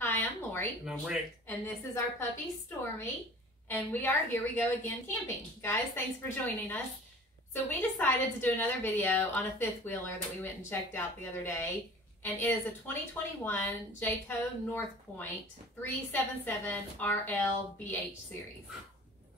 Hi, I'm Lori, And I'm Rick. and this is our puppy Stormy, and we are Here We Go Again camping. Guys, thanks for joining us. So we decided to do another video on a fifth wheeler that we went and checked out the other day, and it is a 2021 Jayco North Point 377 RL BH series.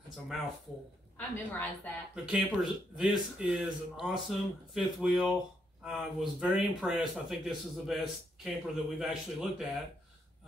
That's a mouthful. I memorized that. But campers, this is an awesome fifth wheel. I was very impressed. I think this is the best camper that we've actually looked at.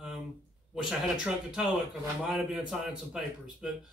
Um, wish I had a truck to tow it because I might have been signing some papers. But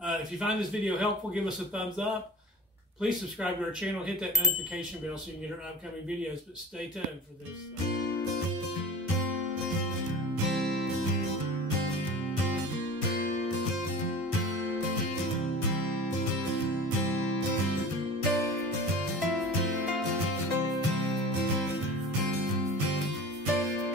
uh, if you find this video helpful, give us a thumbs up. Please subscribe to our channel, hit that notification bell so you can get our upcoming videos. But stay tuned for this.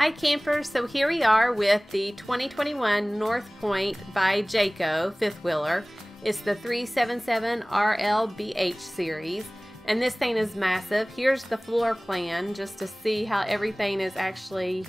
Hi campers, so here we are with the 2021 North Point by Jayco fifth wheeler. It's the 377 RLBH series and this thing is massive. Here's the floor plan just to see how everything is actually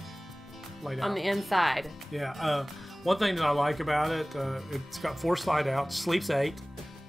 Laid on the inside. Yeah. Uh, one thing that I like about it, uh, it's got four slide outs, sleeps eight.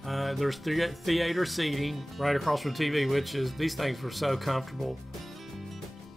Uh, there's thea- theater seating right across from TV, which is these things were so comfortable.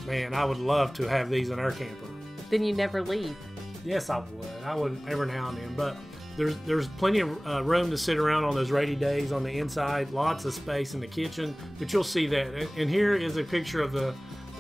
Man, I would love to have these in our camper. Then you never leave. Yes, I would. I would every now and then, but there's there's plenty of uh, room to sit around on those rainy days on the inside. Lots of space in the kitchen, but you'll see that. And, and here is a picture of the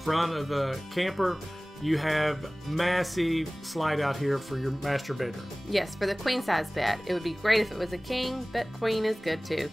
front of the camper. You have massive slide out here for your master bedroom. Yes, for the queen size bed. It would be great if it was a king, but queen is good too.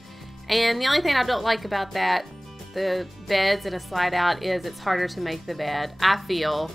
And the only thing I don't like about that, the beds and a slide out, is it's harder to make the bed. I feel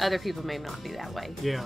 other people may not be that way. Yeah,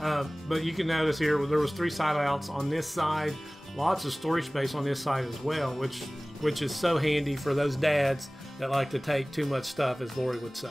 uh, but you can notice here there was three side outs on this side. Lots of storage space on this side as well, which which is so handy for those dads that like to take too much stuff, as Lori would say.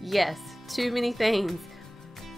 Yes, too many things.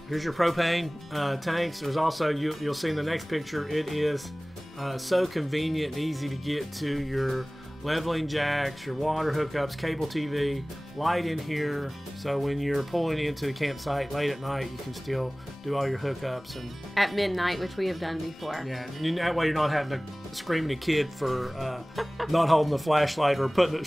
Here's your propane uh, tanks. There's also you, you'll see in the next picture. It is uh, so convenient and easy to get to your leveling jacks, your water hookups, cable TV, light in here. So when you're pulling into the campsite late at night, you can still do all your hookups and At midnight, which we have done before. yeah. And that way you're not having to scream at a kid for uh, not holding the flashlight or putting it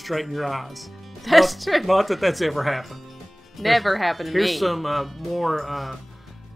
straight in your eyes. That's not, true. Not that that's ever happened. Never happened to Here's me. some uh, more uh,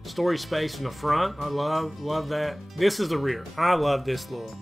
storage space in the front. I love love that. This is the rear. I love this look.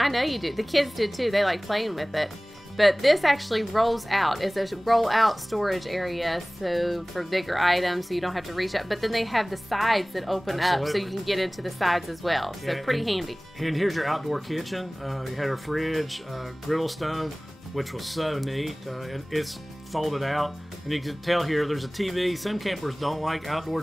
I know you do. The kids did too. They like playing with it. But this actually rolls out. It's a roll out storage area, so for bigger items, so you don't have to reach up. But then they have the sides that open up, so you can get into the sides as well. So Yeah, pretty and- handy. And here's your outdoor kitchen. Uh, you had a fridge, uh, griddle stone, which was so neat. Uh, and it's folded out, and you can tell here there's a TV. Some campers don't like outdoor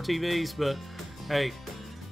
TVs, but hey,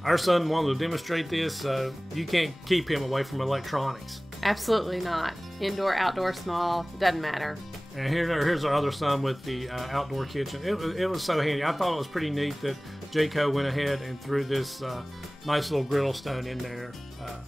our son wanted to demonstrate this. So you can't keep him away from electronics. Absolutely not. Indoor, outdoor, small, doesn't matter. And here, here's our other son with the uh, outdoor kitchen. It was, it was so handy. I thought it was pretty neat that Jayco went ahead and threw this uh, nice little griddle stone in there. Uh,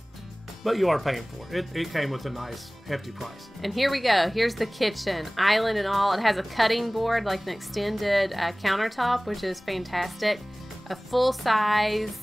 but you are paying for it. it. It came with a nice, hefty price. And here we go. Here's the kitchen, island and all. It has a cutting board, like an extended uh, countertop, which is fantastic. A full size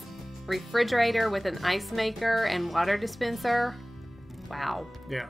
refrigerator with an ice maker and water dispenser. Wow. Yeah.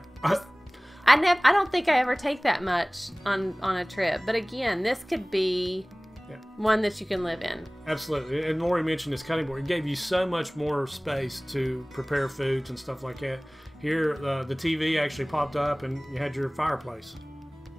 I never. I don't think I ever take that much on on a trip. But again, this could be Yeah. one that you can live in. Absolutely. And Lori mentioned this cutting board. It gave you so much more space to prepare foods and stuff like that. Here, uh, the TV actually popped up and you had your fireplace.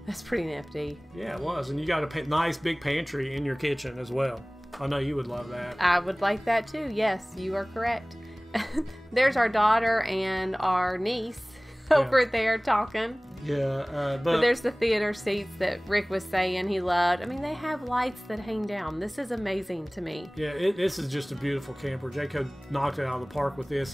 That's pretty nifty. Yeah, it was. And you got a pa- nice big pantry in your kitchen as well. I know you would love that. I would like that too. Yes, you are correct. There's our daughter and our niece over there talking. Yeah, uh, But but there's the theater seats that Rick was saying he loved. I mean, they have lights that hang down. This is amazing to me. Yeah, it, this is just a beautiful camper. Jayco knocked it out of the park with this,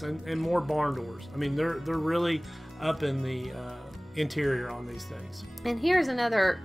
and, and more barn doors. I mean, they're they're really up in the uh, interior on these things. And here's another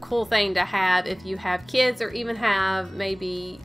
cool thing to have if you have kids or even have maybe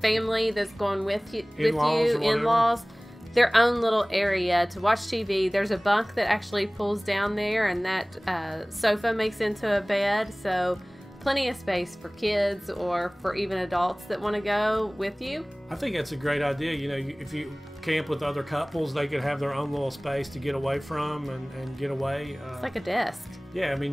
family that's going with you, with In-laws you, in-laws, their own little area to watch TV. There's a bunk that actually pulls down there, and that uh, sofa makes into a bed. So plenty of space for kids or for even adults that want to go with you. I think that's a great idea. You know, if you camp with other couples, they could have their own little space to get away from and, and get away. Uh, it's like a desk. Yeah, I mean,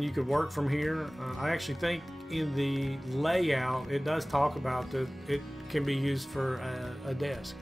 you could work from here. Uh, I actually think in the layout, it does talk about that it can be used for a, a desk.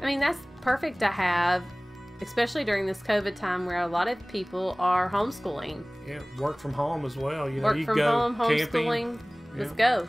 I mean, that's perfect to have especially during this COVID time where a lot of people are homeschooling. Yeah, work from home as well. You know, work you from go home, homeschooling. Yeah. Let's go.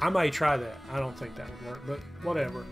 I may try that. I don't think that would work, but whatever.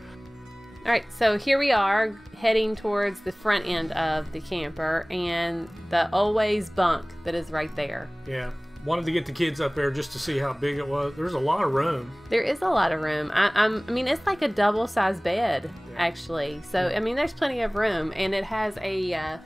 All right, so here we are heading towards the front end of the camper and the always bunk that is right there. Yeah, wanted to get the kids up there just to see how big it was. There's a lot of room. There is a lot of room. I, I'm, I mean, it's like a double size bed yeah. actually. So I mean, there's plenty of room, and it has a uh,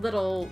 little,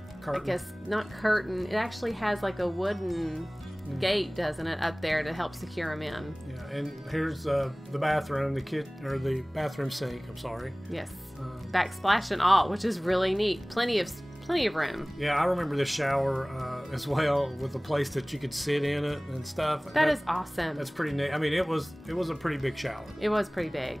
curtain. I guess not curtain. It actually has like a wooden mm. gate, doesn't it, up there to help secure them in? Yeah, and here's uh, the bathroom, the kit or the bathroom sink. I'm sorry. Yes. Um, Backsplash and all, which is really neat. Plenty of plenty of room. Yeah, I remember the shower uh, as well with a place that you could sit in it and stuff. that, that is awesome. That's pretty neat. I mean, it was it was a pretty big shower. It was pretty big.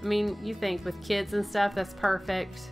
I mean, you think with kids and stuff, that's perfect.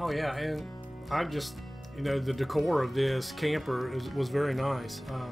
Oh yeah, and I just you know the decor of this camper is, was very nice. Um,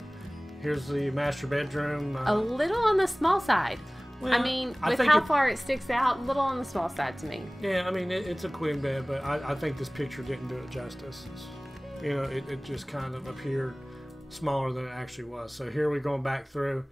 here's the master bedroom. Uh, a little on the small side. Well, I mean, with I how it, far it sticks out, a little on the small side to me. Yeah, I mean, it, it's a queen bed, but I, I, think this picture didn't do it justice. It's, you know, it, it, just kind of appeared smaller than it actually was. So here we're going back through.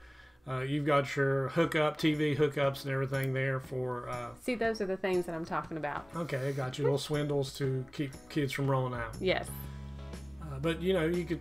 Uh, you've got your hookup, TV hookups, and everything there for. Uh, See, those are the things that I'm talking about. Okay, I got your little swindles to keep kids from rolling out. Yes. Uh, but you know, you could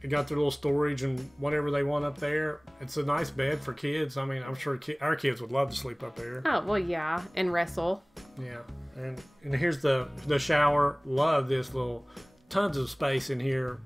it got their little storage and whatever they want up there. It's a nice bed for kids. I mean, I'm sure ki- our kids would love to sleep up there. Oh well, yeah, and wrestle. Yeah, and and here's the the shower. Love this little tons of space in here.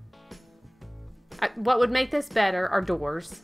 I, what would make this better are doors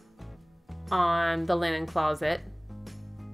on the linen closet.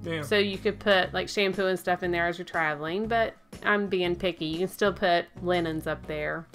Yeah. So you could put like shampoo and stuff in there as you're traveling, but I'm being picky. You can still put linens up there.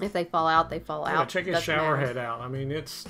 If they fall out, they fall yeah, out. Check his shower matter. head out. I mean, it's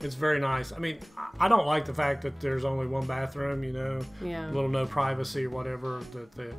it's very nice. I mean, I don't like the fact that there's only one bathroom. You know, yeah, a little no privacy or whatever. The the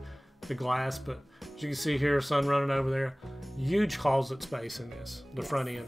the glass, but as you can see here, sun running over there. Huge closet space in this, the yes. front end.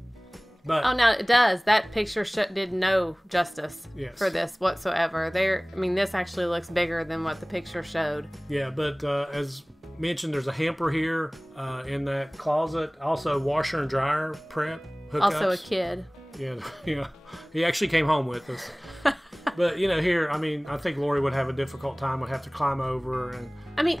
But oh, no, it does. That picture sh- did no justice yes. for this whatsoever. There, I mean, this actually looks bigger than what the picture showed. Yeah, but uh, as mentioned there's a hamper here uh, in that closet. Also, washer and dryer prep. Hookups. Also, a kid. Yeah, yeah. He actually came home with us. but you know, here, I mean, I think Lori would have a difficult time. Would have to climb over and. I mean,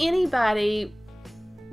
anybody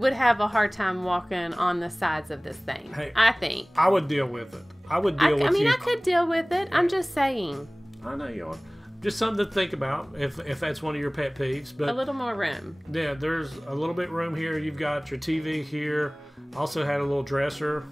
would have a hard time walking on the sides of this thing. Hey, I think. I would deal with it. I would deal I, with. It. I mean, you. I could deal with it. I'm just saying. I know you are just something to think about if, if that's one of your pet peeves. But a little more room. Yeah, there's a little bit room here. You've got your TV here. Also had a little dresser.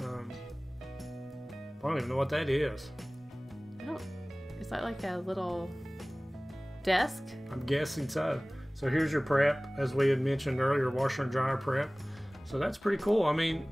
Um, I don't even know what that is. Oh, is that like a little desk? I'm guessing so. So here's your prep, as we had mentioned earlier, washer and dryer prep. So that's pretty cool. I mean,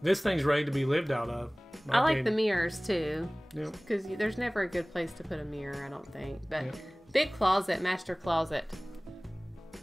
this thing's ready to be lived out of. I like the mirrors too. Because yep. there's never a good place to put a mirror, I don't think. But yep. big closet, master closet.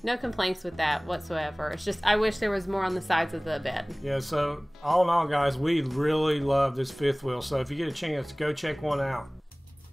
No complaints with that whatsoever. It's just I wish there was more on the sides of the bed. Yeah, so all in all, guys, we really love this fifth wheel. So if you get a chance, go check one out.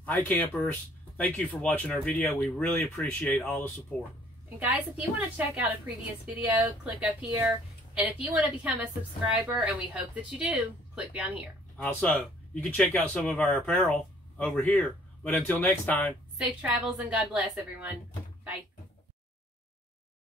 Hi, campers. Thank you for watching our video. We really appreciate all the support. And guys, if you want to check out a previous video, click up here. And if you want to become a subscriber, and we hope that you do, click down here. Also, you can check out some of our apparel over here. But until next time, safe travels and God bless everyone.